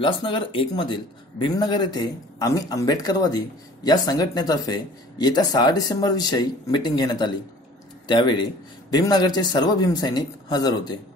उल्हासनगर एक मधील भीमनगर येथे आम्ही आंबेडकरवादी या संघटनेतर्फे येत्या सहा डिसेंबर विषयी घेण्यात आली. त्यावेळी भीमनगरचे सर्व भीमसैनिक हजर होते.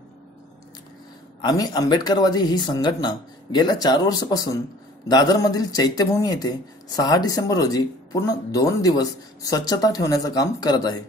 आम्ही आंबेडकरवादी ही संघटना गेल्या चार वर्षापासून दादरमधील चैत्यभूमी येथे सहा डिसेंबर रोजी पूर्ण दोन दिवस स्वच्छता ठेवण्याचं काम करत आहे.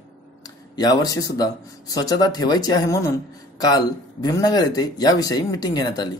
यावर्षी सुद्धा स्वच्छता ठेवायची आहे म्हणून काल भीमनगर येथे याविषयी मिटिंग घेण्यात आली.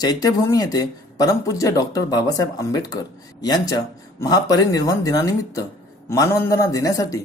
चैत्यभूमी येथे परमपूज्य डॉक्टर बाबासाहेब आंबेडकर यांच्या महापरिनिर्वाण दिनानिमित्त मानवंदना देण्यासाठी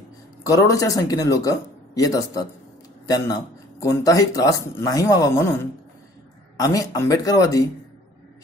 करोडोच्या संख्येने लोक येत असतात. त्यांना कोणताही त्रास नाही व्हावा म्हणून आम्ही आंबेडकरवादी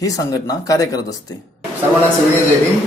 ही संघटना कार्य करत असते. सर्वांना सविनय जय भीम.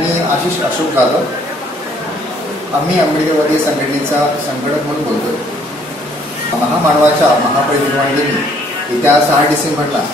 मी आशिष अशोक जाधव. आम्ही आंबेडकरवादी संघटनेचा संघटक म्हणून बोलतो महामानवाच्या महापरिनिर्वाण दिनी येत्या सहा डिसेंबरला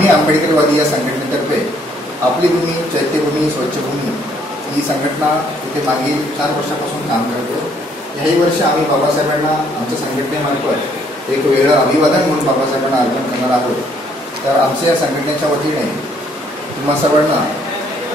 आम्ही आंबेडकरवादी या संघटनेतर्फे आपली भूमी चैत्यभूमी स्वच्छभूमी ही संघटना इथे मागील चार वर्षापासून काम करतो. याही वर्षी आम्ही बाबासाहेबांना आमच्या संघटनेमार्फत एक वेगळं अभिवादन म्हणून बाबासाहेबांना अर्पण करणार आहोत. तर आमच्या या संघटनेच्या वतीने तुम्हा सर्वांना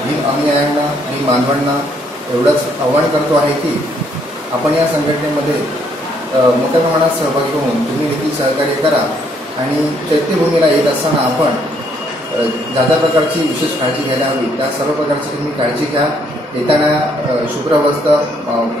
मी अनुयायांना आणि मानवांना एवढंच आव्हान करतो आहे की आपण या संघटनेमध्ये मोठ्या प्रमाणात सहभागी होऊन तुम्ही देखील सहकार्य करा आणि चैत्यभूमीला येत असताना आपण ज्या ज्या प्रकारची विशेष काळजी घ्यायला हवी त्या सर्व प्रकारची तुम्ही काळजी घ्या. येताना अ, शुभ्र वस्त्र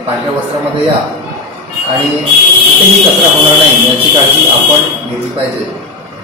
पांढऱ्या वस्त्रामध्ये या. आणि कुठेही कचरा होणार नाही याची काळजी आपण घेतली पाहिजे.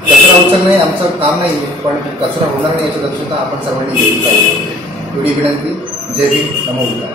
कचरा उचलणे आमचं काम नाही पण कचरा होणार नाही याची दक्षता आपण सर्वांनी घेतली पाहिजे. एवढी विनंती. जय भीम. नमो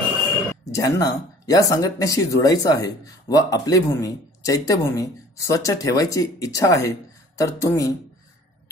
ज्यांना या संघटनेशी जोडायचं आहे व आपली भूमी चैत्यभूमी स्वच्छ ठेवायची इच्छा आहे तर तुम्ही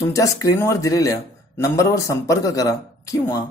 तुमच्या स्क्रीनवर दिलेल्या नंबरवर संपर्क करा किंवा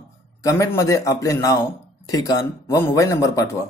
कमेंटमध्ये आपले नाव ठिकाण व मोबाईल नंबर पाठवा.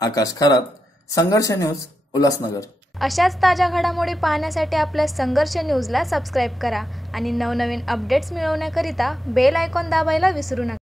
आकाश खरात संघर्ष न्यूज उल्हासनगर. अशाच ताज्या घडामोडी पाहण्यासाठी आपल्या संघर्ष न्यूजला सबस्क्राईब करा आणि नवनवीन अपडेट्स मिळवण्याकरिता बेल आयकॉन दाबायला विसरू नका.